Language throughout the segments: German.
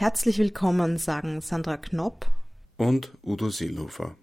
Herzlich willkommen, sagen Sandra Knopp und Udo Seelhofer.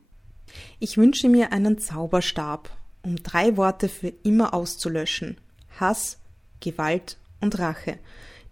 Ich wünsche mir einen Zauberstab, um drei Worte für immer auszulöschen. Hass, Gewalt und Rache.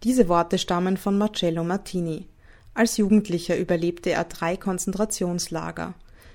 Diese Worte stammen von Marcello Martini. Als Jugendlicher überlebte er drei Konzentrationslager.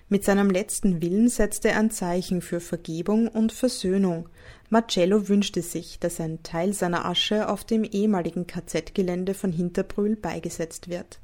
Mit seinem letzten Willen setzte er ein Zeichen für Vergebung und Versöhnung. Marcello wünschte sich, dass ein Teil seiner Asche auf dem ehemaligen KZ-Gelände von Hinterbrühl beigesetzt wird.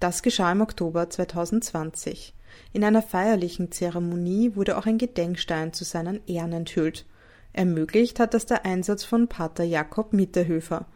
Das geschah im Oktober 2020. In einer feierlichen Zeremonie wurde auch ein Gedenkstein zu seinen Ehren enthüllt. Ermöglicht hat das der Einsatz von Pater Jakob Mitterhöfer.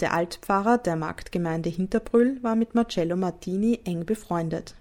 Der Altpfarrer der Marktgemeinde Hinterbrühl war mit Marcello Martini eng befreundet.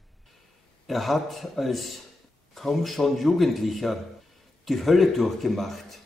Er hat als kaum schon Jugendlicher die Hölle durchgemacht.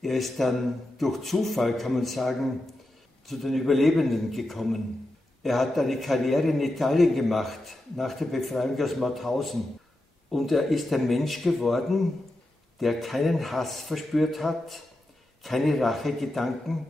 Er ist dann durch Zufall, kann man sagen, zu den Überlebenden gekommen. Er hat eine Karriere in Italien gemacht nach der Befreiung aus Mauthausen. Und er ist ein Mensch geworden, der keinen Hass verspürt hat, keine Rachegedanken,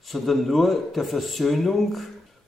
sondern nur der Versöhnung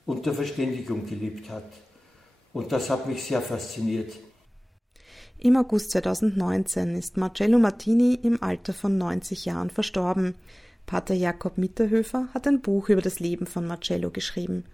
und der Verständigung gelebt hat. Und das hat mich sehr fasziniert. Im August 2019 ist Marcello Martini im Alter von 90 Jahren verstorben. Pater Jakob Mitterhöfer hat ein Buch über das Leben von Marcello geschrieben.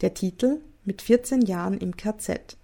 Der Titel Mit 14 Jahren im KZ.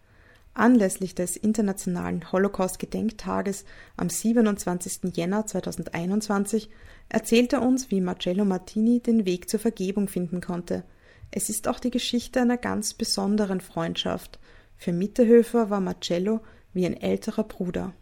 Anlässlich des Internationalen Holocaust-Gedenktages am 27. Jänner 2021 erzählt er uns, wie Marcello Martini den Weg zur Vergebung finden konnte. Es ist auch die Geschichte einer ganz besonderen Freundschaft. Für Mitterhöfer war Marcello wie ein älterer Bruder.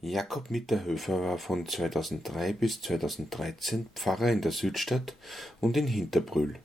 Jakob Mitterhöfer war von 2003 bis 2013 Pfarrer in der Südstadt und in Hinterbrühl.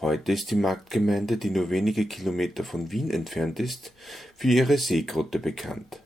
Heute ist die Marktgemeinde, die nur wenige Kilometer von Wien entfernt ist, für ihre Seegrotte bekannt.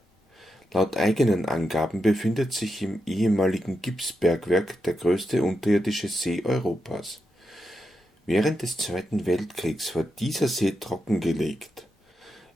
Laut eigenen Angaben befindet sich im ehemaligen Gipsbergwerk der größte unterirdische See Europas. Während des Zweiten Weltkriegs war dieser See trockengelegt.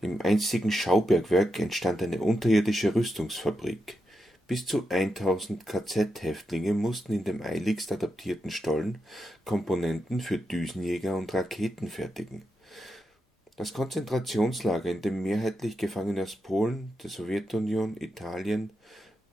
Im einstigen Schaubergwerk entstand eine unterirdische Rüstungsfabrik. Bis zu 1000 KZ-Häftlinge mussten in dem eiligst adaptierten Stollen Komponenten für Düsenjäger und Raketen fertigen. Das Konzentrationslager, in dem mehrheitlich Gefangene aus Polen, der Sowjetunion, Italien,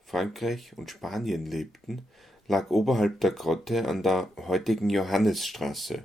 Frankreich und Spanien lebten, lag oberhalb der Grotte an der heutigen Johannesstraße.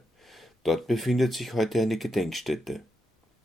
Dort befindet sich heute eine Gedenkstätte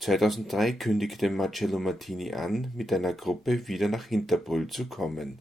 2003 kündigte Marcello Martini an, mit einer Gruppe wieder nach Hinterbrühl zu kommen.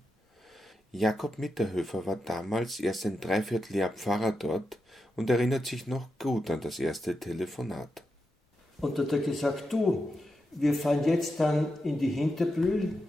Jakob Mitterhöfer war damals erst ein Dreivierteljahr Pfarrer dort und erinnert sich noch gut an das erste Telefonat. Und da hat er gesagt, du, wir fahren jetzt dann in die Hinterbrühl,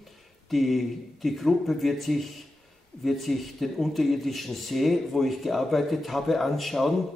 die, die Gruppe wird sich, wird sich den unterirdischen See, wo ich gearbeitet habe, anschauen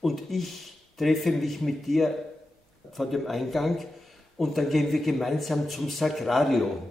und ich treffe mich mit dir vor dem Eingang und dann gehen wir gemeinsam zum Sagrario.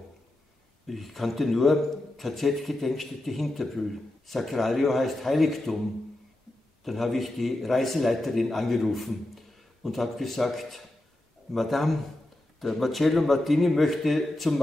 Ich kannte nur KZ-Gedenkstätte Hinterbühl. Sagrario heißt Heiligtum. Dann habe ich die Reiseleiterin angerufen und habe gesagt, Madame, der Marcello Martini möchte zum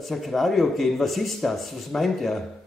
Sagrario gehen. Was ist das? Was meint er?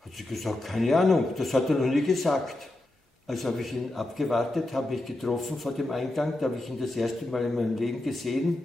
Hat sie gesagt, keine Ahnung, das hat er noch nie gesagt. Also habe ich ihn abgewartet, habe mich getroffen vor dem Eingang, da habe ich ihn das erste Mal in meinem Leben gesehen.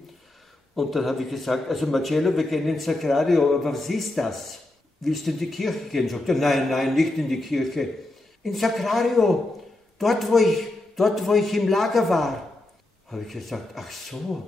Und dann habe ich gesagt, also Marcello, wir gehen ins Sagrario, aber was ist das? Willst du in die Kirche gehen? Sagt er, nein, nein, nicht in die Kirche. In Sagrario, dort wo ich, dort wo ich im Lager war. Habe ich gesagt, ach so,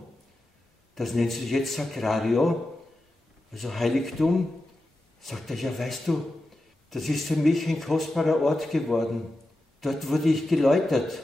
das nennst du jetzt Sagrario, also Heiligtum? Sagt er, ja weißt du, das ist für mich ein kostbarer Ort geworden. Dort wurde ich geläutert.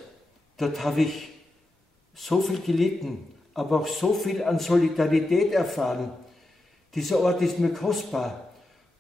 Dort habe ich so viel gelitten, aber auch so viel an Solidarität erfahren. Dieser Ort ist mir kostbar.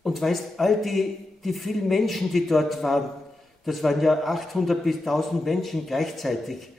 Und weißt, all die, die vielen Menschen, die dort waren, das waren ja 800 bis 1000 Menschen gleichzeitig,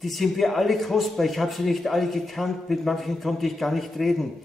die sind mir alle kostbar. Ich habe sie nicht alle gekannt, mit manchen konnte ich gar nicht reden.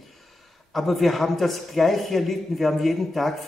Aber wir haben das Gleiche erlitten. Wir haben jeden Tag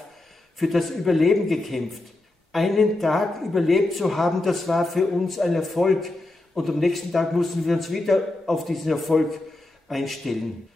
für das Überleben gekämpft einen Tag überlebt zu haben, das war für uns ein Erfolg. Und am nächsten Tag mussten wir uns wieder auf diesen Erfolg einstellen.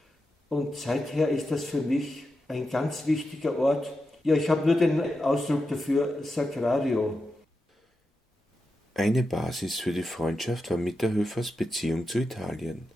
Und seither ist das für mich ein ganz wichtiger Ort. Ja, ich habe nur den Ausdruck dafür, Sacrario. Eine Basis für die Freundschaft war Mitterhöfers Beziehung zu Italien.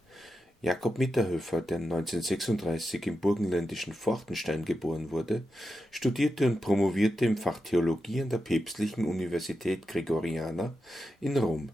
Jakob Mitterhöfer, der 1936 im burgenländischen Forchtenstein geboren wurde, studierte und promovierte im Fach Theologie an der Päpstlichen Universität Gregoriana in Rom.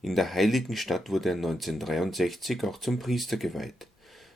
In der Heiligen Stadt wurde er 1963 auch zum Priester geweiht.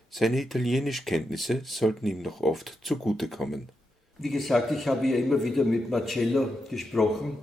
Seine Italienischkenntnisse sollten ihm noch oft zugutekommen. Wie gesagt, ich habe ja immer wieder mit Marcello gesprochen.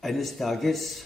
Eines Tages,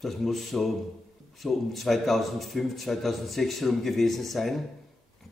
das muss so so um 2005, 2006 herum gewesen sein.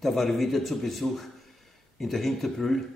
Da war er wieder zu Besuch in der Hinterbrühl.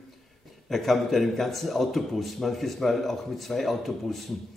Er kam mit einem ganzen Autobus, manches Mal auch mit zwei Autobussen.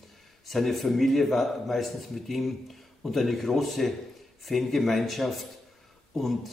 Seine Familie war meistens mit ihm und eine große Fangemeinschaft und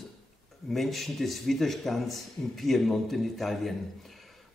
Menschen des Widerstands im Piemont in Italien.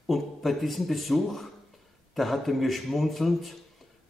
Und bei diesem Besuch, da hat er mir schmunzelnd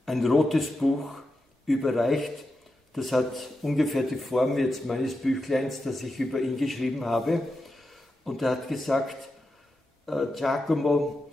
ein rotes Buch überreicht, das hat ungefähr die Form jetzt meines Büchleins, das ich über ihn geschrieben habe. Und er hat gesagt, äh, Giacomo,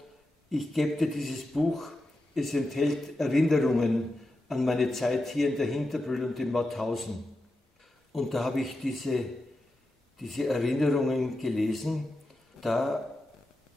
ich gebe dir dieses Buch, es enthält Erinnerungen an meine Zeit hier in der Hinterbrühl und in Mauthausen. Und da habe ich diese, diese Erinnerungen gelesen. Da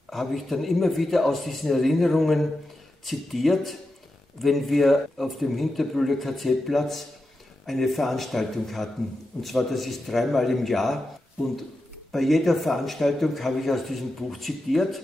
habe ich dann immer wieder aus diesen Erinnerungen zitiert, wenn wir auf dem Hinterbrühler KZ-Platz eine Veranstaltung hatten. Und zwar, das ist dreimal im Jahr. Und bei jeder Veranstaltung habe ich aus diesem Buch zitiert.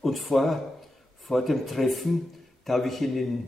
Und vor, vor dem Treffen, da habe ich ihn in,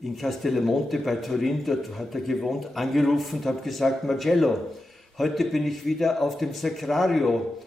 in Castellamonte bei Turin, dort hat er gewohnt, angerufen und habe gesagt, Marcello, heute bin ich wieder auf dem Sacrario,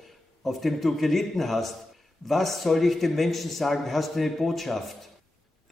auf dem du gelitten hast. Was soll ich den Menschen sagen? Hast du eine Botschaft?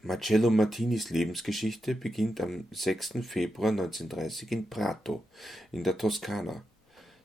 Marcello Martinis Lebensgeschichte beginnt am 6. Februar 1930 in Prato in der Toskana.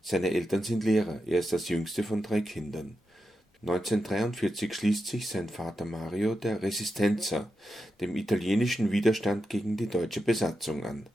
Seine Eltern sind Lehrer, er ist das jüngste von drei Kindern. 1943 schließt sich sein Vater Mario der Resistenza, dem italienischen Widerstand gegen die deutsche Besatzung an.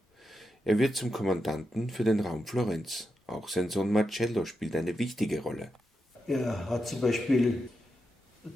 Er wird zum Kommandanten für den Raum Florenz. Auch sein Sohn Marcello spielt eine wichtige Rolle. Er hat zum Beispiel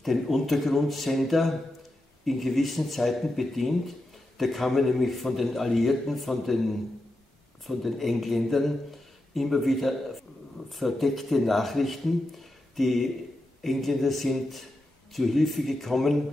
den Untergrundsender in gewissen Zeiten bedient. Da kamen nämlich von den Alliierten, von den, von den Engländern immer wieder verdeckte Nachrichten. Die Engländer sind zu Hilfe gekommen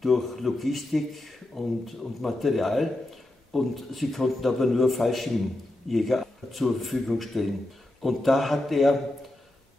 durch Logistik und, und Material und sie konnten aber nur Fallschirmjäger zur Verfügung stellen. Und da hat er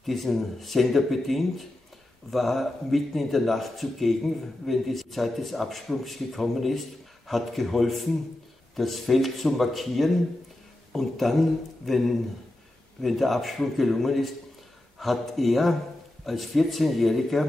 diesen Sender bedient war mitten in der Nacht zugegen, wenn die Zeit des Absprungs gekommen ist, hat geholfen, das Feld zu markieren und dann, wenn, wenn der Absprung gelungen ist, hat er als 14-Jähriger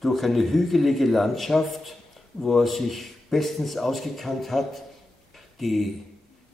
durch eine hügelige Landschaft, wo er sich bestens ausgekannt hat, die,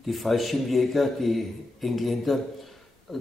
die Fallschirmjäger, die Engländer,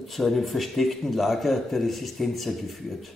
zu einem versteckten Lager der Resistenzer geführt.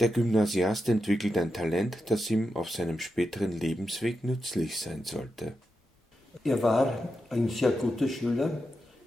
Der Gymnasiast entwickelt ein Talent, das ihm auf seinem späteren Lebensweg nützlich sein sollte. Er war ein sehr guter Schüler.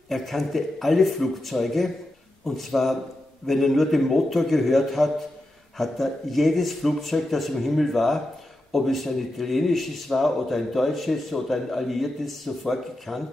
Er kannte alle Flugzeuge und zwar, wenn er nur den Motor gehört hat, hat er jedes Flugzeug, das im Himmel war, ob es ein italienisches war oder ein deutsches oder ein alliiertes, sofort gekannt.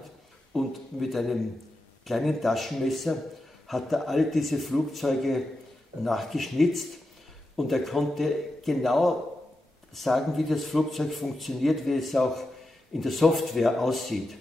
Und mit einem kleinen Taschenmesser hat er all diese Flugzeuge nachgeschnitzt und er konnte genau sagen, wie das Flugzeug funktioniert, wie es auch in der Software aussieht.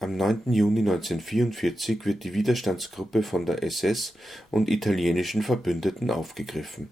Am 9. Juni 1944 wird die Widerstandsgruppe von der SS und italienischen Verbündeten aufgegriffen.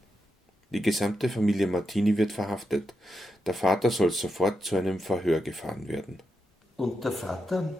Die gesamte Familie Martini wird verhaftet. Der Vater soll sofort zu einem Verhör gefahren werden. Und der Vater,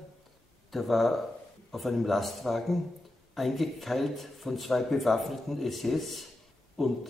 der war auf einem Lastwagen eingekeilt von zwei bewaffneten SS und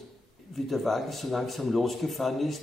wie der Wagen so langsam losgefahren ist,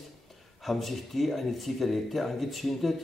haben sich die eine Zigarette angezündet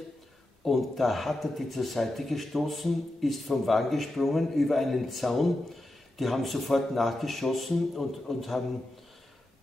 und da hat er die zur Seite gestoßen, ist vom Wagen gesprungen über einen Zaun. Die haben sofort nachgeschossen und, und haben,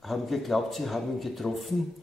haben geglaubt, sie haben ihn getroffen.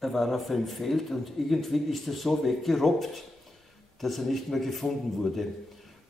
Er war auf einem Feld und irgendwie ist er so weggerobbt, dass er nicht mehr gefunden wurde.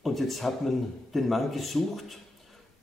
Und jetzt hat man den Mann gesucht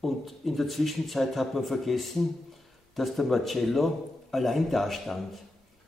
und in der Zwischenzeit hat man vergessen, dass der Marcello allein dastand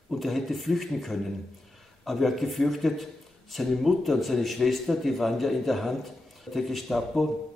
und er hätte flüchten können. Aber er hat gefürchtet, seine Mutter und seine Schwester, die waren ja in der Hand der Gestapo,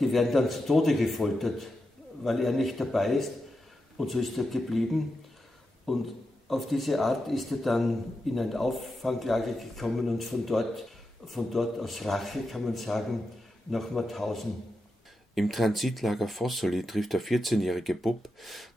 die werden dann zu Tode gefoltert, weil er nicht dabei ist. Und so ist er geblieben. Und auf diese Art ist er dann in ein Auffanglager gekommen und von dort, von dort aus Rache, kann man sagen, nach Mauthausen. Im Transitlager Fossoli trifft der 14-jährige Bub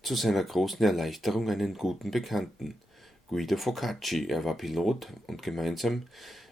zu seiner großen Erleichterung einen guten Bekannten, Guido Focacci. Er war Pilot und gemeinsam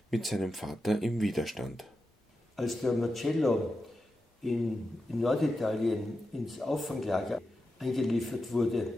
mit seinem Vater im Widerstand. Als der Marcello in, in Norditalien ins Auffanglager eingeliefert wurde,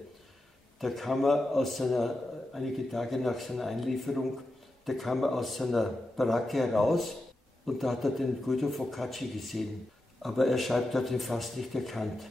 da kam er aus seiner, einige Tage nach seiner Einlieferung, da kam er aus seiner Baracke heraus und da hat er den Guido Focacci gesehen. Aber er schreibt, er hat ihn fast nicht erkannt.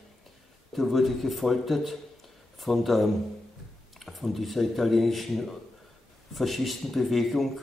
Der wurde gefoltert von, der, von dieser italienischen Faschistenbewegung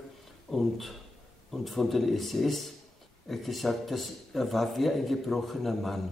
und, und von den SS. Er hat gesagt, dass er war wie ein gebrochener Mann.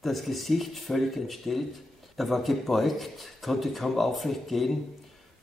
Das Gesicht völlig entstellt, er war gebeugt, konnte kaum aufrecht gehen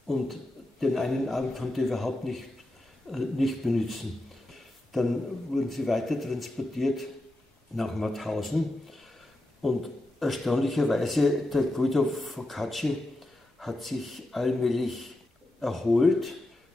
und den einen Arm konnte er überhaupt nicht, äh, nicht benutzen. Dann wurden sie weiter transportiert nach Mauthausen und erstaunlicherweise der Guido Focacci hat sich allmählich erholt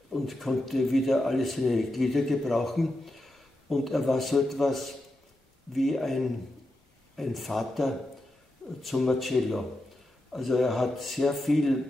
und konnte wieder alle seine Glieder gebrauchen und er war so etwas wie ein, ein Vater zum Marcello. Also er hat sehr viel,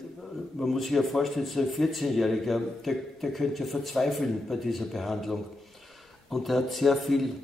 man muss sich ja vorstellen, so ein 14-Jähriger, der, der könnte verzweifeln bei dieser Behandlung. Und er hat sehr viel,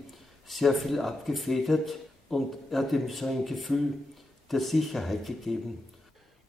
sehr viel abgefedert und er hat ihm so ein Gefühl der Sicherheit gegeben.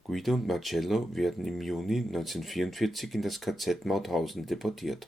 Guido und Marcello werden im Juni 1944 in das KZ Mauthausen deportiert.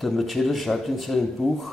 Der Marcello schreibt in seinem Buch,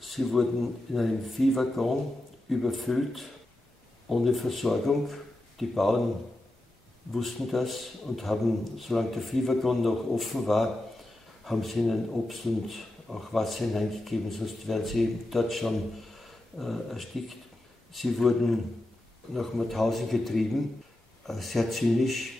sie wurden in einem Viehwaggon überfüllt, ohne Versorgung. Die Bauern wussten das und haben, solange der Viehwaggon noch offen war, haben sie ihnen Obst und auch Wasser hineingegeben, sonst wären sie dort schon äh, erstickt. Sie wurden nach Mauthausen getrieben, äh, sehr zynisch.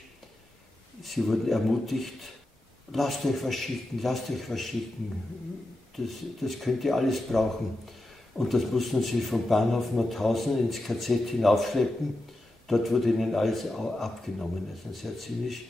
Sie wurden ermutigt, lasst euch was schicken, lasst euch was schicken. Das, das könnt ihr alles brauchen. Und das mussten sie vom Bahnhof Mauthausen ins KZ hinaufschleppen Dort wurde ihnen alles abgenommen, also sehr zynisch.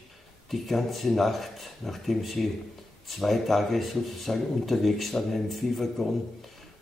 Die ganze Nacht, nachdem sie zwei Tage sozusagen unterwegs waren in einem Viehwaggon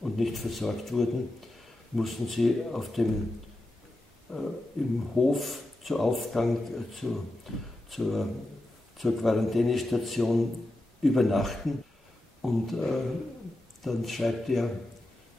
und nicht versorgt wurden, mussten sie auf dem, äh, im Hof zu Aufgang äh, zu, zur, zur Quarantänestation übernachten. Und äh, dann schreibt er,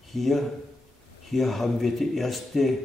hier, hier haben wir die erste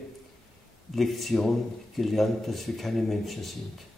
Lektion gelernt, dass wir keine Menschen sind.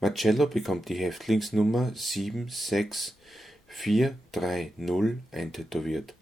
Marcello bekommt die Häftlingsnummer 76430 eintätowiert.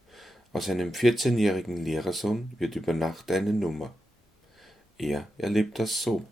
Aus einem 14-jährigen Lehrersohn wird über Nacht eine Nummer. Er erlebt das so.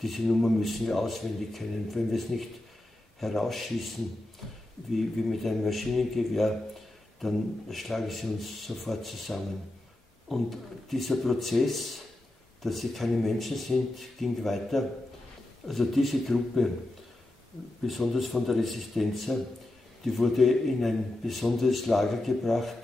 Diese Nummer müssen wir auswendig kennen. Wenn wir es nicht herausschießen, wie, wie mit einem Maschinengewehr, dann schlagen sie uns sofort zusammen. Und dieser Prozess dass sie keine Menschen sind, ging weiter. Also diese Gruppe, besonders von der Resistenz, die wurde in ein besonderes Lager gebracht,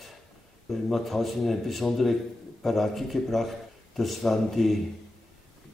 in Mauthausen in eine besondere Baracke gebracht. Das waren die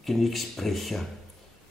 Genicksbrecher.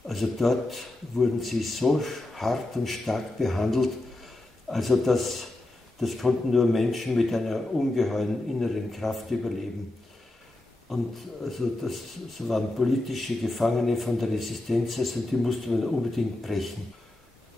Also dort wurden sie so hart und stark behandelt, also das, das konnten nur Menschen mit einer ungeheuren inneren Kraft überleben. Und also das so waren politische Gefangene von der Resistenz, also die musste man unbedingt brechen.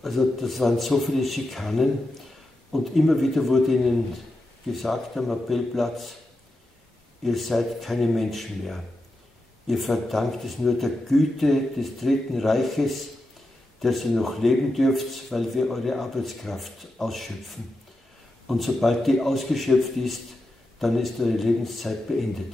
Also das waren so viele Schikanen und immer wieder wurde ihnen gesagt am Appellplatz, ihr seid keine Menschen mehr. Ihr verdankt es nur der Güte des Dritten Reiches, dass ihr noch leben dürft, weil wir eure Arbeitskraft ausschöpfen. Und sobald die ausgeschöpft ist, dann ist eure Lebenszeit beendet.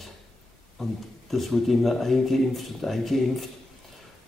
Und das wurde immer eingeimpft und eingeimpft.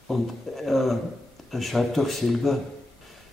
Und er, er schreibt auch selber,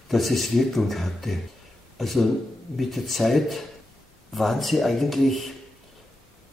dass es Wirkung hatte. Also mit der Zeit waren sie eigentlich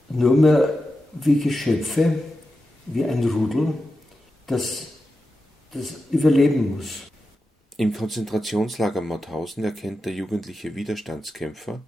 nur mehr wie Geschöpfe, wie ein Rudel, das, das überleben muss. Im Konzentrationslager Mauthausen erkennt der jugendliche Widerstandskämpfer,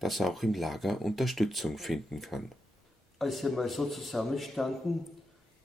dass er auch im Lager Unterstützung finden kann. Als sie mal so zusammenstanden,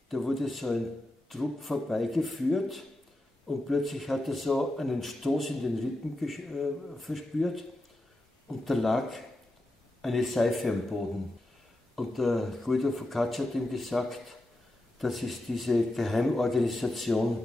da wurde so ein Trupp vorbeigeführt und plötzlich hat er so einen Stoß in den Rippen äh, verspürt und da lag eine Seife am Boden. Und der Guido Focaccia hat ihm gesagt, das ist diese Geheimorganisation,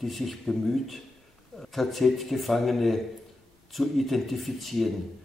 die sich bemüht, KZ-Gefangene zu identifizieren.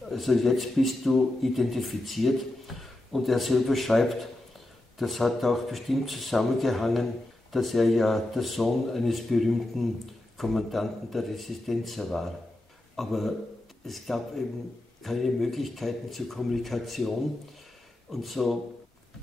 Also jetzt bist du identifiziert und er selber schreibt, das hat auch bestimmt zusammengehangen, dass er ja der Sohn eines berühmten Kommandanten der Resistenz war. Aber es gab eben keine Möglichkeiten zur Kommunikation und so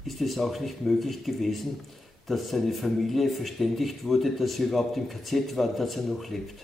ist es auch nicht möglich gewesen, dass seine Familie verständigt wurde, dass er überhaupt im KZ war, dass er noch lebt.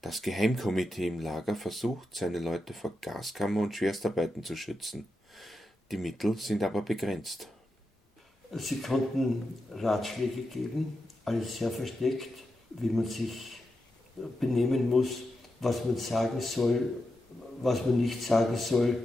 Das Geheimkomitee im Lager versucht, seine Leute vor Gaskammer und Schwerstarbeiten zu schützen. Die Mittel sind aber begrenzt. Sie konnten Ratschläge geben, alles sehr versteckt, wie man sich benehmen muss, was man sagen soll, was man nicht sagen soll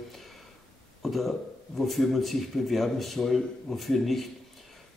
oder wofür man sich bewerben soll, wofür nicht,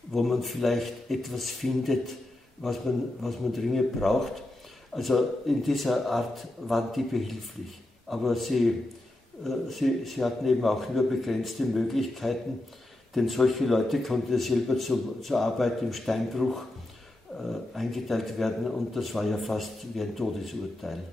wo man vielleicht etwas findet, was man, was man dringend braucht. Also in dieser Art waren die behilflich. Aber sie, sie, sie hatten eben auch nur begrenzte Möglichkeiten, denn solche Leute konnten selber zu, zur Arbeit im Steinbruch äh, eingeteilt werden und das war ja fast wie ein Todesurteil.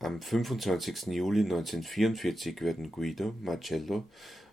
Am 25. Juli 1944 werden Guido, Marcello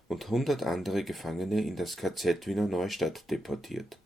und 100 andere Gefangene in das KZ Wiener Neustadt deportiert.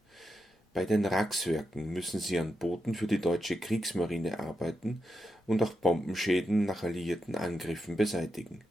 Bei den Rackswerken müssen sie an Booten für die deutsche Kriegsmarine arbeiten und auch Bombenschäden nach alliierten Angriffen beseitigen.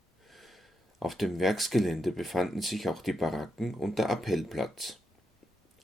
Auf dem Werksgelände befanden sich auch die Baracken und der Appellplatz.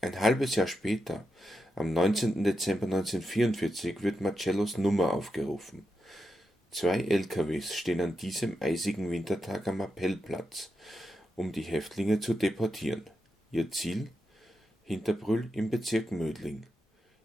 Ein halbes Jahr später, am 19. Dezember 1944, wird Marcellos Nummer aufgerufen. Zwei LKWs stehen an diesem eisigen Wintertag am Appellplatz, um die Häftlinge zu deportieren. Ihr Ziel? Hinterbrüll im Bezirk Mödling.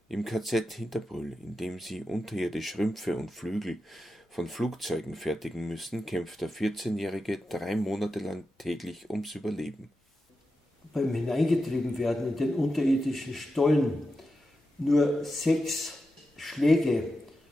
Im KZ Hinterbrüll, in dem sie unterirdisch Rümpfe und Flügel von Flugzeugen fertigen müssen, kämpft der 14-Jährige drei Monate lang täglich ums Überleben. Beim Hineingetrieben werden in den unterirdischen Stollen nur sechs Schläge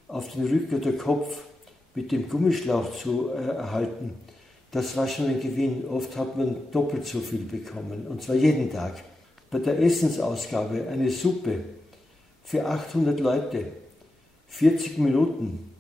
auf den Rücken oder Kopf mit dem Gummischlauch zu äh, erhalten, das war schon ein Gewinn. Oft hat man doppelt so viel bekommen, und zwar jeden Tag. Bei der Essensausgabe eine Suppe für 800 Leute, 40 Minuten,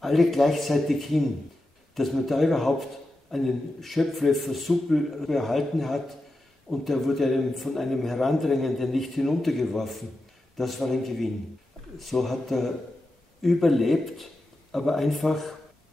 alle gleichzeitig hin, dass man da überhaupt einen Schöpflöffel Suppe erhalten hat und der wurde einem von einem Herandrängenden nicht hinuntergeworfen. Das war ein Gewinn. So hat er überlebt aber einfach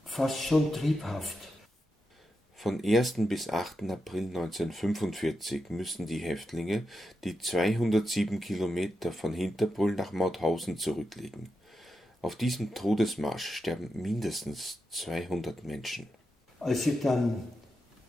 fast schon triebhaft. Von 1. bis 8. April 1945 müssen die Häftlinge die 207 Kilometer von Hinterbrüll nach Mauthausen zurücklegen. Auf diesem Todesmarsch sterben mindestens 200 Menschen. Als sie dann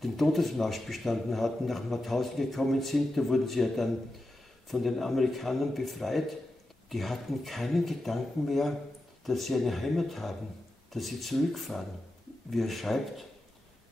den Todesmarsch bestanden hatten, nach Mauthausen gekommen sind, da wurden sie ja dann von den Amerikanern befreit. Die hatten keinen Gedanken mehr, dass sie eine Heimat haben, dass sie zurückfahren. Wie er schreibt,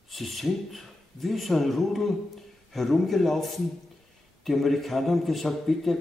sie sind wie so ein Rudel herumgelaufen. Die Amerikaner haben gesagt, bitte,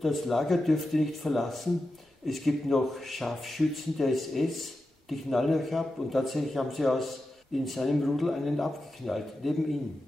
das Lager dürft ihr nicht verlassen. Es gibt noch Scharfschützen der SS, die knallen euch ab. Und tatsächlich haben sie aus in seinem Rudel einen abgeknallt, neben ihm.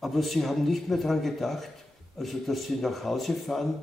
Aber sie haben nicht mehr daran gedacht, also dass sie nach Hause fahren.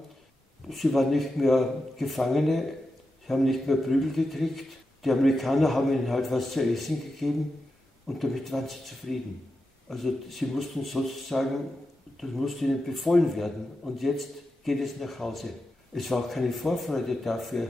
Sie waren nicht mehr Gefangene, Sie haben nicht mehr Prügel gekriegt. Die Amerikaner haben ihnen halt was zu essen gegeben und damit waren sie zufrieden. Also sie mussten sozusagen, das musste ihnen befohlen werden und jetzt geht es nach Hause. Es war auch keine Vorfreude dafür,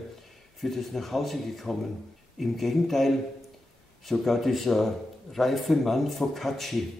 für das nach Hause gekommen. Im Gegenteil, sogar dieser reife Mann Focacci,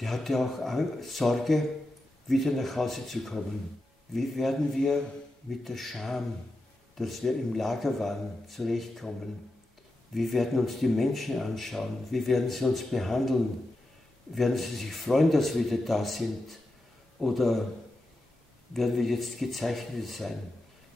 der hatte auch Sorge, wieder nach Hause zu kommen. Wie werden wir mit der Scham dass wir im Lager waren, zurechtkommen? Wie werden uns die Menschen anschauen? Wie werden sie uns behandeln? Werden sie sich freuen, dass wir wieder da sind? Oder werden wir jetzt gezeichnet sein?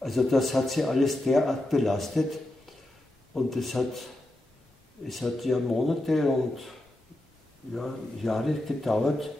Also das hat sie alles derart belastet, Und es hat, es hat ja Monate und ja, Jahre gedauert,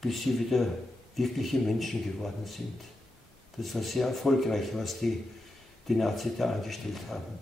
bis sie wieder wirkliche Menschen geworden sind. Das war sehr erfolgreich, was die, die Nazis da angestellt haben.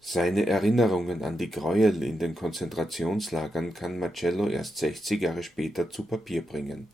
Seine Erinnerungen an die Gräuel in den Konzentrationslagern kann Marcello erst 60 Jahre später zu Papier bringen.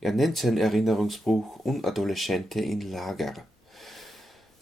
Er nennt sein Erinnerungsbuch Un adolescente in Lager.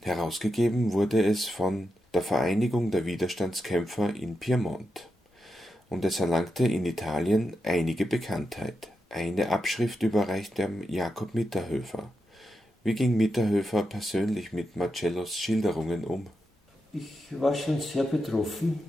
Herausgegeben wurde es von der Vereinigung der Widerstandskämpfer in Piemont und es erlangte in Italien einige Bekanntheit. Eine Abschrift überreichte Jakob Mitterhöfer. Wie ging Mitterhöfer persönlich mit Marcellos Schilderungen um? Ich war schon sehr betroffen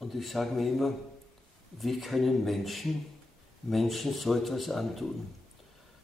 und ich sage mir immer, wie können Menschen Menschen so etwas antun?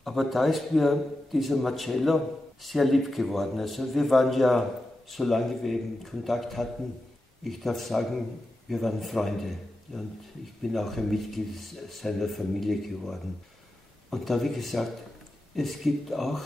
Aber da ist mir dieser Marcello sehr lieb geworden. Also wir waren ja, solange wir eben Kontakt hatten, ich darf sagen, wir waren Freunde. Und ich bin auch ein Mitglied seiner Familie geworden. Und da, wie gesagt, es gibt auch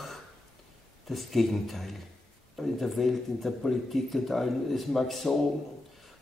das Gegenteil. In der Welt, in der Politik und allem, es mag so,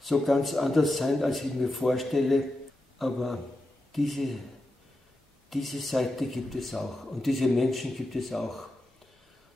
so ganz anders sein, als ich mir vorstelle, aber diese, diese Seite gibt es auch und diese Menschen gibt es auch.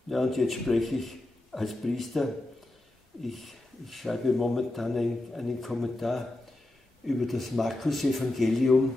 Ja, und jetzt spreche ich als Priester. Ich, ich schreibe momentan einen, einen Kommentar über das Markus-Evangelium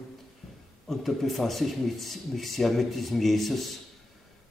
und da befasse ich mich, mich sehr mit diesem Jesus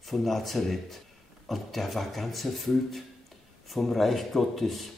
von Nazareth. Und der war ganz erfüllt vom Reich Gottes.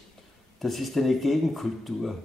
Das ist eine Gegenkultur.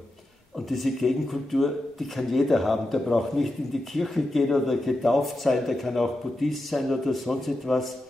Und diese Gegenkultur, die kann jeder haben. Der braucht nicht in die Kirche gehen oder getauft sein, der kann auch Buddhist sein oder sonst etwas.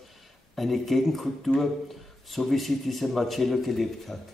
Eine Gegenkultur, so wie sie dieser Marcello gelebt hat.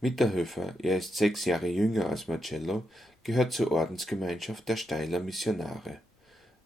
Mitterhöfer, er ist sechs Jahre jünger als Marcello, gehört zur Ordensgemeinschaft der Steiler Missionare.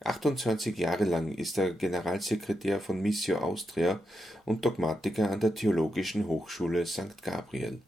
28 Jahre lang ist er Generalsekretär von Missio Austria und Dogmatiker an der Theologischen Hochschule St. Gabriel.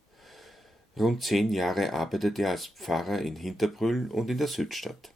Rund zehn Jahre arbeitet er als Pfarrer in Hinterbrüll und in der Südstadt.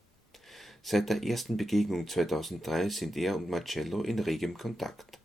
Seit der ersten Begegnung 2003 sind er und Marcello in regem Kontakt.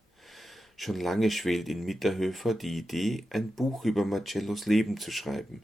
Schon lange schwelt in Mitterhöfer die Idee, ein Buch über Marcellos Leben zu schreiben.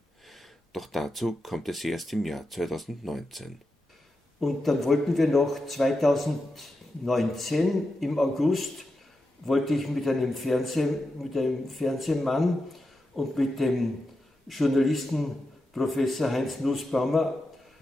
Doch dazu kommt es erst im Jahr 2019. Und dann wollten wir noch 2019 im August wollte ich mit einem, Fernseh, mit einem Fernsehmann und mit dem Journalisten Professor Heinz Nussbaumer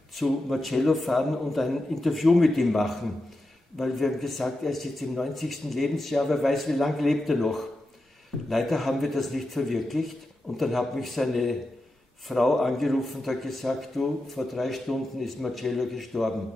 zu Marcello fahren und ein Interview mit ihm machen. Weil wir haben gesagt, er ist jetzt im 90. Lebensjahr, wer weiß, wie lange lebt er noch. Leider haben wir das nicht verwirklicht und dann hat mich seine Frau angerufen und hat gesagt, du, vor drei Stunden ist Marcello gestorben.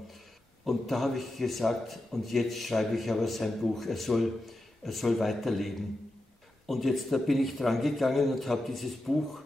Und da habe ich gesagt, und jetzt schreibe ich aber sein Buch, er soll, er soll weiterleben. Und jetzt da bin ich dran gegangen und habe dieses Buch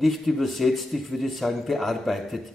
nicht übersetzt, ich würde sagen bearbeitet.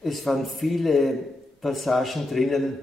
Es waren viele Passagen drinnen,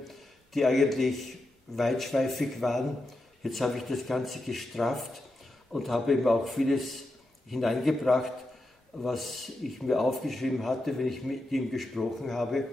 die eigentlich weitschweifig waren. Jetzt habe ich das Ganze gestrafft und habe eben auch vieles hineingebracht, was ich mir aufgeschrieben hatte, wenn ich mit ihm gesprochen habe.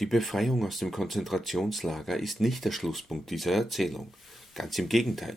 Die Befreiung aus dem Konzentrationslager ist nicht der Schlusspunkt dieser Erzählung. Ganz im Gegenteil.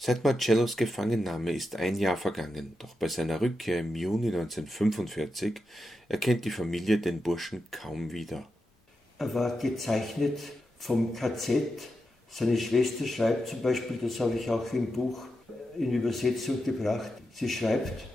Seit Marcellos Gefangennahme ist ein Jahr vergangen, doch bei seiner Rückkehr im Juni 1945 erkennt die Familie den Burschen kaum wieder. Er war gezeichnet vom KZ. Seine Schwester schreibt zum Beispiel, das habe ich auch im Buch in Übersetzung gebracht, sie schreibt,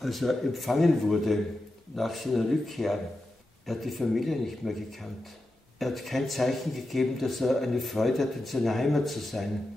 als er empfangen wurde nach seiner Rückkehr, er hat die Familie nicht mehr gekannt. Er hat kein Zeichen gegeben, dass er eine Freude hat, in seiner Heimat zu sein.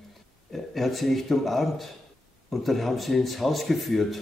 Er hat sie nicht umarmt. Und dann haben sie ihn ins Haus geführt.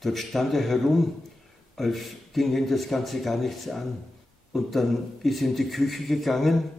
Dort stand er herum, als ging ihm das Ganze gar nichts an. Und dann ist er in die Küche gegangen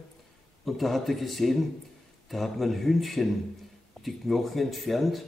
und da hat er gesehen, da hat man Hühnchen die Knochen entfernt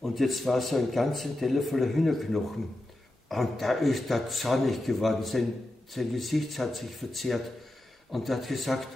und jetzt war so ein ganzer Teller voller Hühnerknochen. Und da ist er zornig geworden, sein, sein Gesicht hat sich verzerrt. Und er hat gesagt,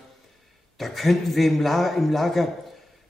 da könnten wir im, La im Lager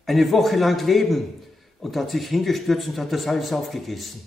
eine Woche lang leben. Und hat sich hingestürzt und hat das alles aufgegessen.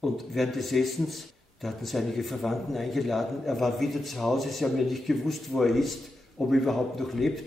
Und während des Essens, da hatten sie einige Verwandten eingeladen, er war wieder zu Hause, sie haben ja nicht gewusst, wo er ist, ob er überhaupt noch lebt.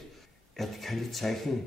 Er hat keine Zeichen,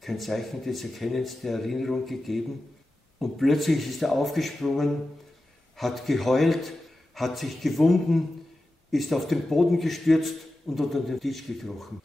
kein Zeichen des Erkennens der Erinnerung gegeben. Und plötzlich ist er aufgesprungen, hat geheult, hat sich gewunden, ist auf den Boden gestürzt und unter den Tisch gekrochen.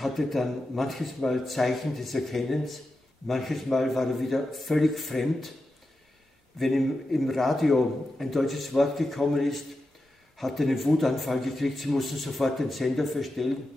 Hatte dann manches Mal Zeichen des Erkennens, manches Mal war er wieder völlig fremd. Wenn ihm im Radio ein deutsches Wort gekommen ist, hat er einen Wutanfall gekriegt, sie mussten sofort den Sender verstellen.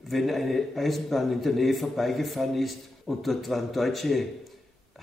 Wenn eine Eisenbahn in der Nähe vorbeigefahren ist und dort waren deutsche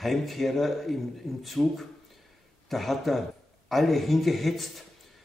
Heimkehrer im, im Zug, da hat er alle hingehetzt.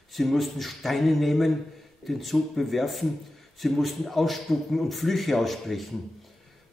Sie mussten Steine nehmen, den Zug bewerfen, sie mussten ausspucken und Flüche aussprechen.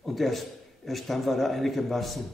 Und erst, erst dann war er einigermaßen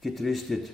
getröstet.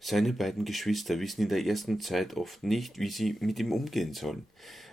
Seine beiden Geschwister wissen in der ersten Zeit oft nicht, wie sie mit ihm umgehen sollen.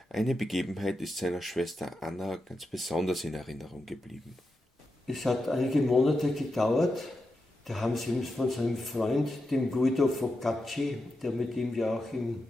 Eine Begebenheit ist seiner Schwester Anna ganz besonders in Erinnerung geblieben. Es hat einige Monate gedauert, da haben sie uns von seinem Freund, dem Guido Focacci, der mit ihm ja auch im,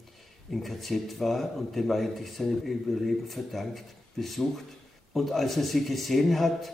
im KZ war und dem eigentlich sein Überleben verdankt, besucht. Und als er sie gesehen hat,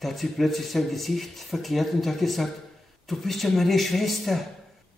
da hat sie plötzlich sein Gesicht verkehrt und hat gesagt, du bist ja meine Schwester.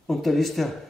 Und dann ist er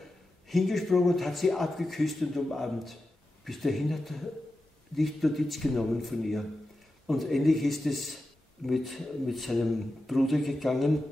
hingesprungen und hat sie abgeküsst und umarmt. Bis dahin hat er nicht Notiz genommen von ihr. Und ähnlich ist es mit, mit seinem Bruder gegangen.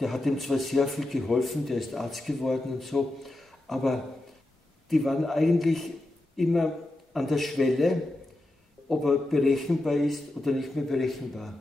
Der hat ihm zwar sehr viel geholfen, der ist Arzt geworden und so, aber die waren eigentlich immer an der Schwelle, ob er berechenbar ist oder nicht mehr berechenbar.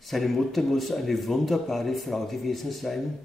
Seine Mutter muss eine wunderbare Frau gewesen sein,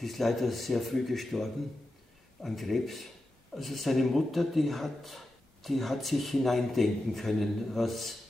die ist leider sehr früh gestorben an Krebs. Also seine Mutter, die hat, die hat sich hineindenken können, was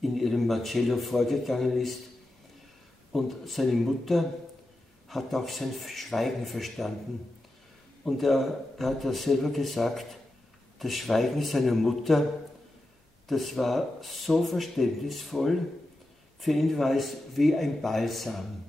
in ihrem Marcello vorgegangen ist. Und seine Mutter hat auch sein Schweigen verstanden. Und er, er hat ja selber gesagt, das Schweigen seiner Mutter, das war so verständnisvoll, für ihn war es wie ein Balsam.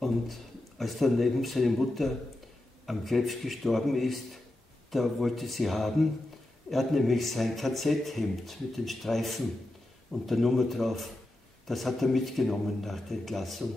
Und als dann neben seine Mutter am Krebs gestorben ist, da wollte sie haben. Er hat nämlich sein KZ-Hemd mit den Streifen und der Nummer drauf. Das hat er mitgenommen nach der Entlassung.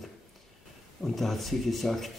Und da hat sie gesagt,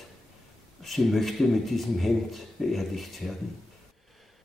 sie möchte mit diesem Hemd beerdigt werden.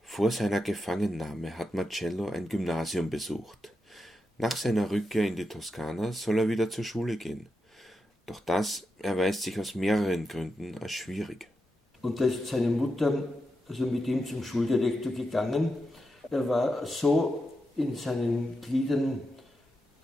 Vor seiner Gefangennahme hat Marcello ein Gymnasium besucht. Nach seiner Rückkehr in die Toskana soll er wieder zur Schule gehen. Doch das erweist sich aus mehreren Gründen als schwierig. Und da ist seine Mutter also mit ihm zum Schuldirektor gegangen. Er war so in seinen Gliedern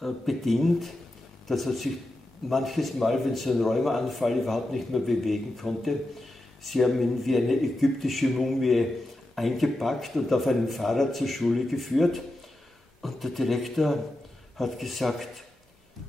äh, bedient, dass er sich manches Mal, wenn so ein Rheumaanfall überhaupt nicht mehr bewegen konnte, sie haben ihn wie eine ägyptische Mumie eingepackt und auf einem Fahrrad zur Schule geführt. Und der Direktor hat gesagt,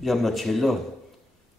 ja Marcello,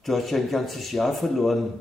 du hast ja ein ganzes Jahr verloren.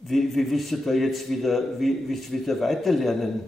Wie, wie willst du da jetzt wieder, wie, willst wieder weiterlernen?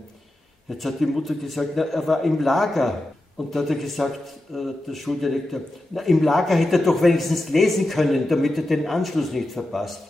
Jetzt hat die Mutter gesagt, na, er war im Lager. Und da hat er gesagt, äh, der Schuldirektor, na, im Lager hätte er doch wenigstens lesen können, damit er den Anschluss nicht verpasst.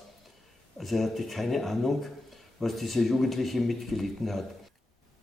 Also er hatte keine Ahnung, was dieser Jugendliche mitgelitten hat.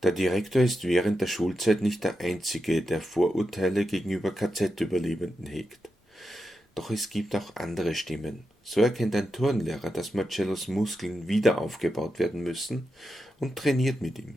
Der Direktor ist während der Schulzeit nicht der Einzige, der Vorurteile gegenüber KZ-Überlebenden hegt. Doch es gibt auch andere Stimmen. So erkennt ein Turnlehrer, dass Marcellos Muskeln wieder aufgebaut werden müssen und trainiert mit ihm.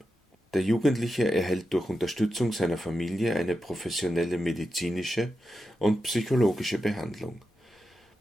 Der Jugendliche erhält durch Unterstützung seiner Familie eine professionelle medizinische und psychologische Behandlung.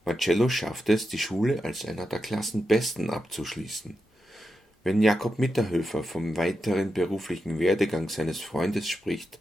Marcello schafft es, die Schule als einer der Klassenbesten abzuschließen. Wenn Jakob Mitterhöfer vom weiteren beruflichen Werdegang seines Freundes spricht,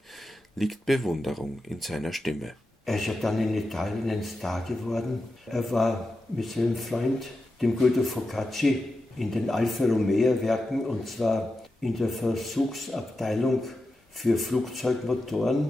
liegt Bewunderung in seiner Stimme. Er ist ja dann in Italien ein Star geworden. Er war mit seinem Freund, dem Guido Focacci, in den Alfa Romeo Werken und zwar in der Versuchsabteilung für Flugzeugmotoren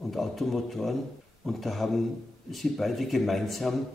und Automotoren. Und da haben sie beide gemeinsam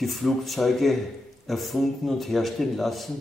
die Flugzeuge erfunden und herstellen lassen,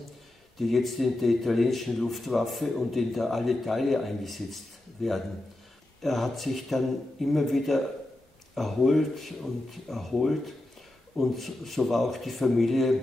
die jetzt in der italienischen Luftwaffe und in der Alitalia eingesetzt werden. Er hat sich dann immer wieder erholt und erholt und so war auch die Familie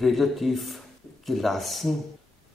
relativ gelassen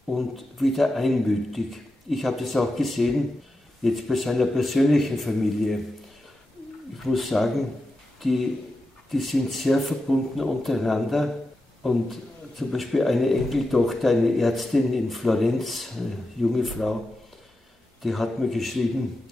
und wieder einmütig. Ich habe das auch gesehen jetzt bei seiner persönlichen Familie. Ich muss sagen, die, die sind sehr verbunden untereinander und zum Beispiel eine Enkeltochter, eine Ärztin in Florenz, eine junge Frau, die hat mir geschrieben,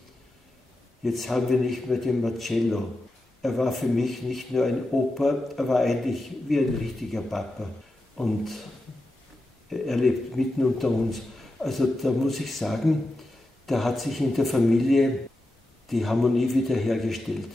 jetzt haben wir nicht mehr den Marcello. Er war für mich nicht nur ein Opa, er war eigentlich wie ein richtiger Papa. Und er lebt mitten unter uns. Also da muss ich sagen, da hat sich in der Familie die Harmonie wiederhergestellt.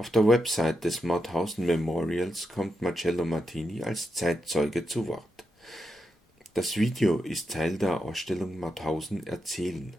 Auf der Website des Mauthausen Memorials kommt Marcello Martini als Zeitzeuge zu Wort. Das Video ist Teil der Ausstellung Mauthausen erzählen.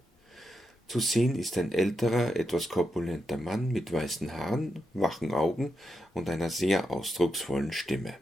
Zu sehen ist ein älterer, etwas korpulenter Mann mit weißen Haaren, wachen Augen und einer sehr ausdrucksvollen Stimme.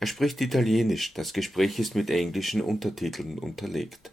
Er spricht Italienisch, das Gespräch ist mit englischen Untertiteln unterlegt.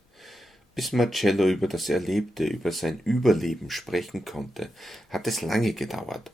Bis Marcello über das Erlebte, über sein Überleben sprechen konnte, hat es lange gedauert.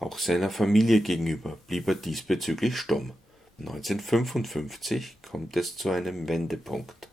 Auch seiner Familie gegenüber blieb er diesbezüglich stumm. 1955 kommt es zu einem Wendepunkt.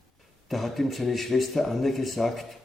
Da hat ihm seine Schwester Anne gesagt,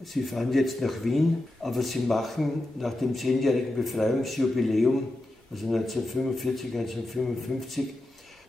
Sie fahren jetzt nach Wien, aber Sie machen nach dem zehnjährigen Befreiungsjubiläum, also 1945, 1955,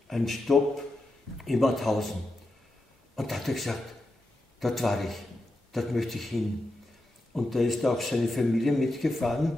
einen Stopp in Mauthausen. Und da hat er gesagt, dort war ich, dort möchte ich hin. Und da ist auch seine Familie mitgefahren.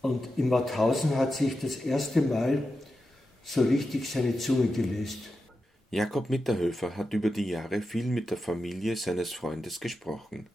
Und in Mauthausen hat sich das erste Mal so richtig seine Zunge gelöst. Jakob Mitterhöfer hat über die Jahre viel mit der Familie seines Freundes gesprochen.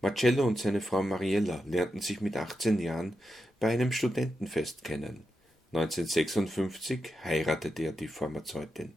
Marcello und seine Frau Mariella lernten sich mit 18 Jahren bei einem Studentenfest kennen. 1956 heiratete er die Pharmazeutin.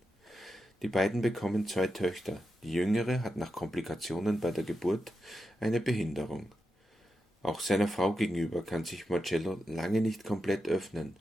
Die beiden bekommen zwei Töchter. Die jüngere hat nach Komplikationen bei der Geburt eine Behinderung. Auch seiner Frau gegenüber kann sich Marcello lange nicht komplett öffnen,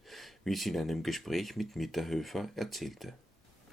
wie sie in einem Gespräch mit Mitterhöfer erzählte.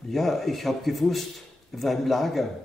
Ja, ich habe gewusst, er war im Lager.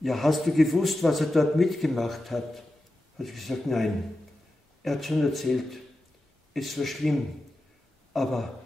Ja, hast du gewusst, was er dort mitgemacht hat? Hat ich gesagt, nein. Er hat schon erzählt, es war schlimm, aber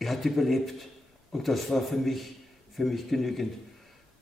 er hat überlebt und das war für mich, für mich genügend.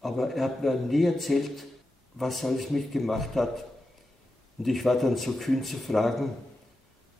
Aber er hat mir nie erzählt, was er alles mitgemacht hat. Und ich war dann so kühn zu fragen,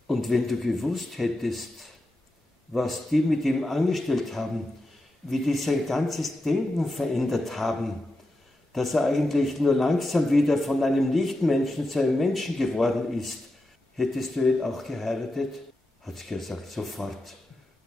und wenn du gewusst hättest, was die mit ihm angestellt haben, wie die sein ganzes Denken verändert haben, dass er eigentlich nur langsam wieder von einem Nichtmenschen zu einem Menschen geworden ist. Hättest du ihn auch geheiratet? Hat sie gesagt, sofort,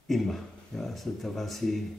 immer. Ja, also da war sie,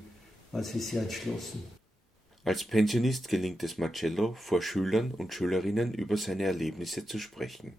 war sie sehr entschlossen. Als Pensionist gelingt es Marcello, vor Schülern und Schülerinnen über seine Erlebnisse zu sprechen.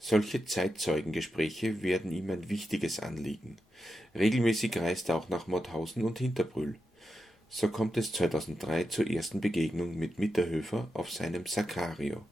Solche Zeitzeugengespräche werden ihm ein wichtiges Anliegen. Regelmäßig reist er auch nach Mauthausen und Hinterbrühl. So kommt es 2003 zur ersten Begegnung mit Mitterhöfer auf seinem Sakario.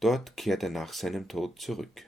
Dort kehrt er nach seinem Tod zurück.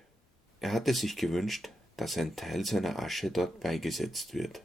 Er hatte sich gewünscht, dass ein Teil seiner Asche dort beigesetzt wird.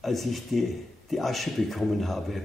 Als ich die, die Asche bekommen habe,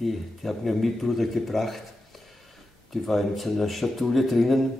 die, die hat mir ein Mitbruder gebracht, die war in seiner Schatulle drinnen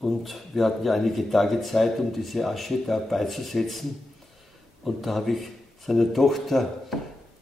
und wir hatten ja einige Tage Zeit, um diese Asche da beizusetzen. Und da habe ich seiner Tochter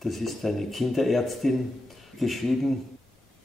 das ist eine Kinderärztin, geschrieben,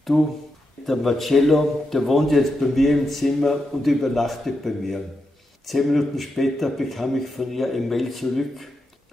du, der Marcello, der wohnt jetzt bei mir im Zimmer und übernachtet bei mir. Zehn Minuten später bekam ich von ihr ein Mail zurück.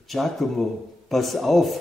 Giacomo, pass auf,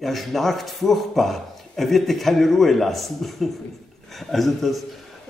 er schnarcht furchtbar, er wird dir keine Ruhe lassen. also das,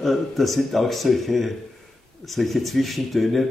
äh, das sind auch solche, solche Zwischentöne.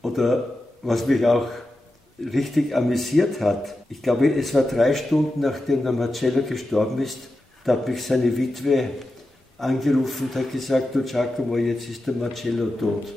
Oder was mich auch richtig amüsiert hat. Ich glaube, es war drei Stunden nachdem der Marcello gestorben ist, da hat mich seine Witwe angerufen und hat gesagt, du Giacomo, jetzt ist der Marcello tot.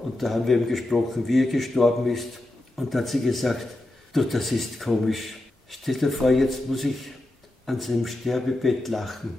Und da haben wir ihm gesprochen, wie er gestorben ist. Und da hat sie gesagt, du, das ist komisch. Stell dir vor, jetzt muss ich an seinem Sterbebett lachen.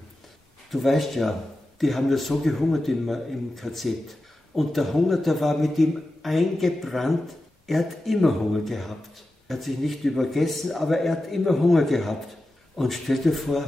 Du weißt ja, die haben ja so gehungert im, im KZ. Und der Hunger, der war mit ihm eingebrannt er hat immer Hunger gehabt. Er hat sich nicht übergessen, aber er hat immer Hunger gehabt. Und stell dir vor,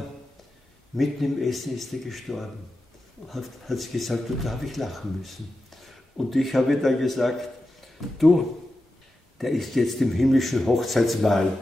mitten im Essen ist er gestorben. Hat, hat sie gesagt, und da habe ich lachen müssen. Und ich habe dann gesagt, du, der ist jetzt im himmlischen Hochzeitsmahl.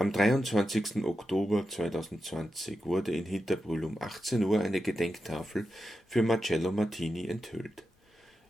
Am 23. Oktober 2020 wurde in Hinterbrühl um 18 Uhr eine Gedenktafel für Marcello Martini enthüllt.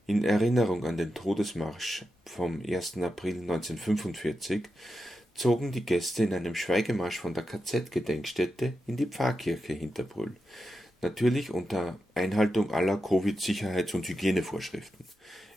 In Erinnerung an den Todesmarsch vom 1. April 1945 zogen die Gäste in einem Schweigemarsch von der KZ-Gedenkstätte in die Pfarrkirche Hinterbrühl, natürlich unter Einhaltung aller Covid-Sicherheits- und Hygienevorschriften.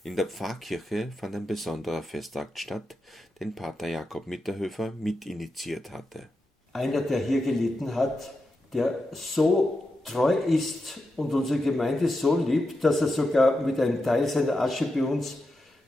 In der Pfarrkirche fand ein besonderer Festakt statt, den Pater Jakob Mitterhöfer mitinitiiert hatte. Einer, der hier gelitten hat, der so treu ist und unsere Gemeinde so liebt, dass er sogar mit einem Teil seiner Asche bei uns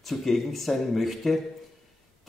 zugegen sein möchte,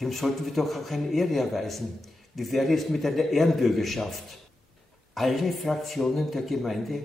dem sollten wir doch auch eine Ehre erweisen. Wie wäre es mit einer Ehrenbürgerschaft? Alle Fraktionen der Gemeinde,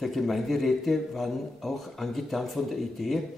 der Gemeinderäte waren auch angetan von der Idee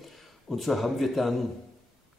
und so haben wir dann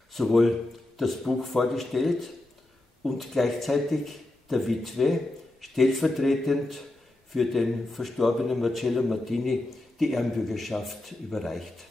sowohl das Buch vorgestellt und gleichzeitig der Witwe stellvertretend für den verstorbenen Marcello Martini die Ehrenbürgerschaft überreicht.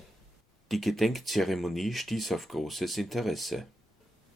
Die Gedenkzeremonie stieß auf großes Interesse.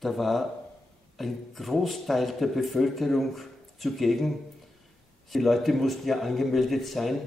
Da war ein Großteil der Bevölkerung zugegen. Die Leute mussten ja angemeldet sein.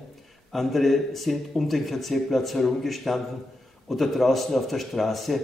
Andere sind um den KZ-Platz herumgestanden oder draußen auf der Straße.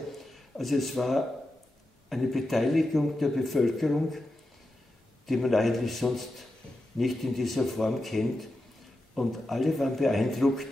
Also es war eine Beteiligung der Bevölkerung, die man eigentlich sonst nicht in dieser Form kennt. Und alle waren beeindruckt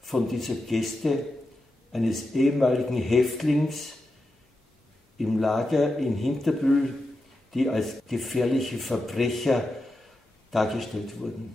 von dieser Geste eines ehemaligen Häftlings im Lager in Hinterbühl, die als gefährliche Verbrecher dargestellt wurden.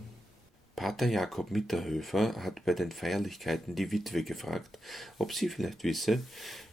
Pater Jakob Mitterhöfer hat bei den Feierlichkeiten die Witwe gefragt, ob sie vielleicht wisse,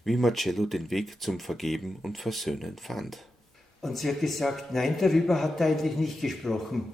wie Marcello den Weg zum Vergeben und Versöhnen fand. Und sie hat gesagt, nein, darüber hat er eigentlich nicht gesprochen.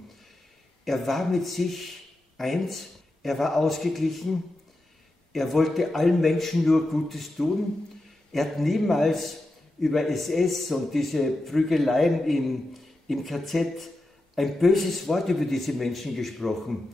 Er war mit sich eins, er war ausgeglichen, er wollte allen Menschen nur Gutes tun, er hat niemals über SS und diese Prügeleien im, im KZ ein böses Wort über diese Menschen gesprochen.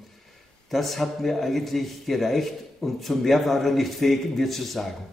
Das hat mir eigentlich gereicht und zu mehr war er nicht fähig, mir zu sagen.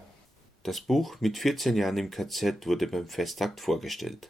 Das Buch mit 14 Jahren im KZ wurde beim Festakt vorgestellt.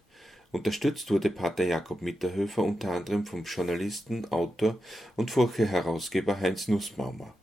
Unterstützt wurde Pater Jakob Mitterhöfer unter anderem vom Journalisten, Autor und Furche-Herausgeber Heinz Nussbaumer.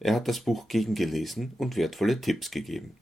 Er hat das Buch gegengelesen und wertvolle Tipps gegeben.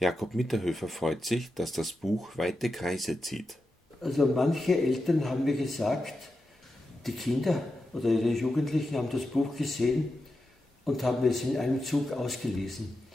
Jakob Mitterhöfer freut sich, dass das Buch weite Kreise zieht. Also manche Eltern haben mir gesagt, die Kinder oder ihre Jugendlichen haben das Buch gesehen und haben es in einem Zug ausgelesen.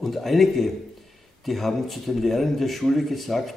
Und einige, die haben zu den Lehrern der Schule gesagt,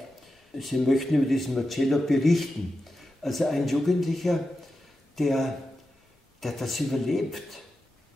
Sie möchten über diesen Marcello berichten. Also ein Jugendlicher, der, der das überlebt.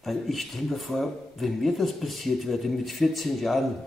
Weil ich stelle mir vor, wenn mir das passiert wäre mit 14 Jahren,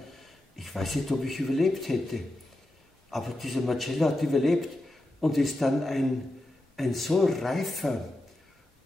ich weiß nicht, ob ich überlebt hätte. Aber dieser Marcello hat überlebt und ist dann ein, ein so reifer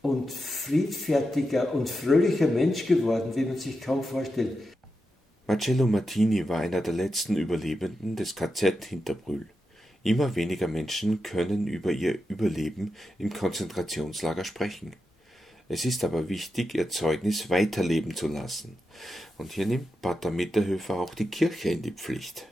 und friedfertiger und fröhlicher Mensch geworden, wie man sich kaum vorstellt. Marcello Martini war einer der letzten Überlebenden des KZ Hinterbrühl. Immer weniger Menschen können über ihr Überleben im Konzentrationslager sprechen. Es ist aber wichtig, ihr Zeugnis weiterleben zu lassen. Und hier nimmt Pater Mitterhöfer auch die Kirche in die Pflicht.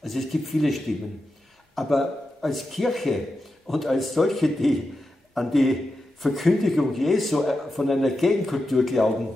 Also es gibt viele Stimmen. Aber als Kirche und als solche, die an die Verkündigung Jesu äh, von einer Gegenkultur glauben,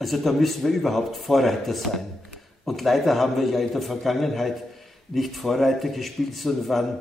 also da müssen wir überhaupt Vorreiter sein. Und leider haben wir ja in der Vergangenheit nicht Vorreiter gespielt, sondern waren,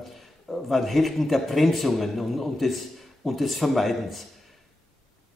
waren Helden der Bremsungen und, und, des, und des Vermeidens.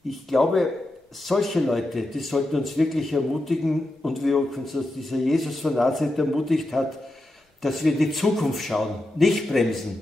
Ich glaube, solche Leute, die sollten uns wirklich ermutigen und wie uns dieser Jesus von Nazareth ermutigt hat, dass wir in die Zukunft schauen, nicht bremsen,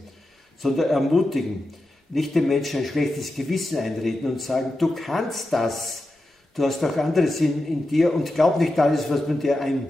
sondern ermutigen, nicht den Menschen ein schlechtes Gewissen einreden und sagen, du kannst das, du hast auch anderes in, in dir und glaub nicht alles, was man dir ein,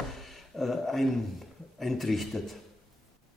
ein, eintrichtert.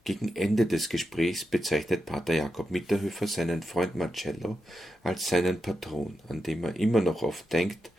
Gegen Ende des Gesprächs bezeichnet Pater Jakob Mitterhöfer seinen Freund Marcello als seinen Patron, an dem er immer noch oft denkt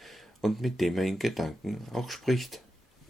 und mit dem er in Gedanken auch spricht.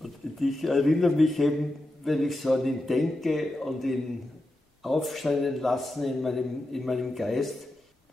Und ich erinnere mich eben, wenn ich so an ihn denke und ihn aufscheinen lassen in meinem, in meinem Geist,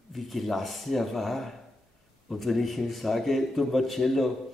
wie gelassen er war. Und wenn ich ihm sage, du Marcello,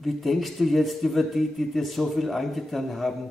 wie denkst du jetzt über die, die dir so viel angetan haben?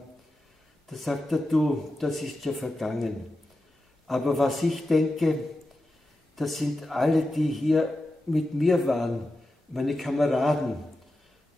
Da sagt er, du, das ist ja vergangen. Aber was ich denke, das sind alle, die hier mit mir waren, meine Kameraden.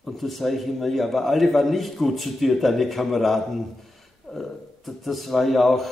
Und da sage ich immer, ja, aber alle waren nicht gut zu dir, deine Kameraden. Äh, das war ja auch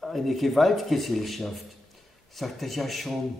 eine Gewaltgesellschaft. Sagt er, ja schon.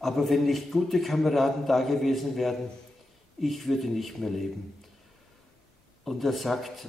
Aber wenn nicht gute Kameraden da gewesen wären, ich würde nicht mehr leben. Und er sagt,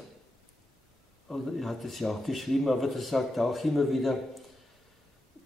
oder er hat es ja auch geschrieben, aber das sagt er auch immer wieder,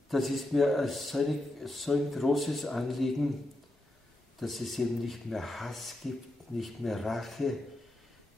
das ist mir so, eine, so ein großes Anliegen, dass es eben nicht mehr Hass gibt, nicht mehr Rache,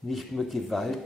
nicht mehr Gewalt.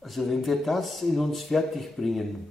Also wenn wir das in uns fertigbringen,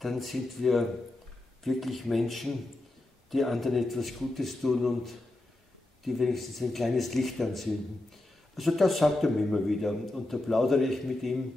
dann sind wir wirklich Menschen, die anderen etwas Gutes tun und die wenigstens ein kleines Licht anzünden. Also das sagt er mir immer wieder und da plaudere ich mit ihm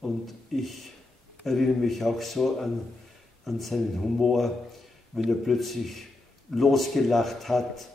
und ich erinnere mich auch so an, an seinen Humor, wenn er plötzlich losgelacht hat.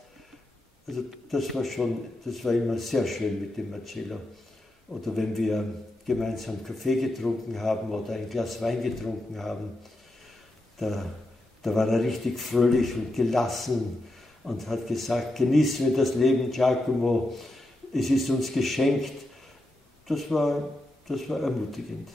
Also das war schon, das war immer sehr schön mit dem Marcello. Oder wenn wir gemeinsam Kaffee getrunken haben oder ein Glas Wein getrunken haben, da, da war er richtig fröhlich und gelassen und hat gesagt, genießen wir das Leben, Giacomo, es ist uns geschenkt. Das war, das war ermutigend.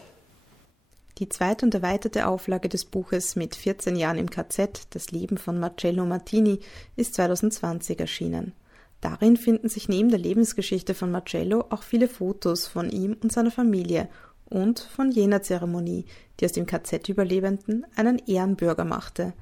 Die zweite und erweiterte Auflage des Buches mit 14 Jahren im KZ, Das Leben von Marcello Martini, ist 2020 erschienen. Darin finden sich neben der Lebensgeschichte von Marcello auch viele Fotos von ihm und seiner Familie und von jener Zeremonie, die aus dem KZ-Überlebenden einen Ehrenbürger machte.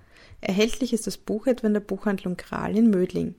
Erhältlich ist das Buch etwa in der Buchhandlung Kral in Mödling.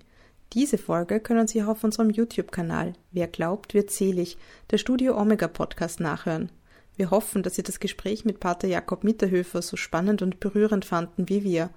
Diese Folge können Sie auch auf unserem YouTube-Kanal Wer glaubt, wird selig, der Studio Omega Podcast nachhören. Wir hoffen, dass Sie das Gespräch mit Pater Jakob Mitterhöfer so spannend und berührend fanden wie wir.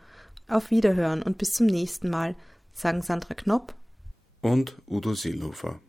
Auf Wiederhören und bis zum nächsten Mal, sagen Sandra Knopp und Udo Seelhofer.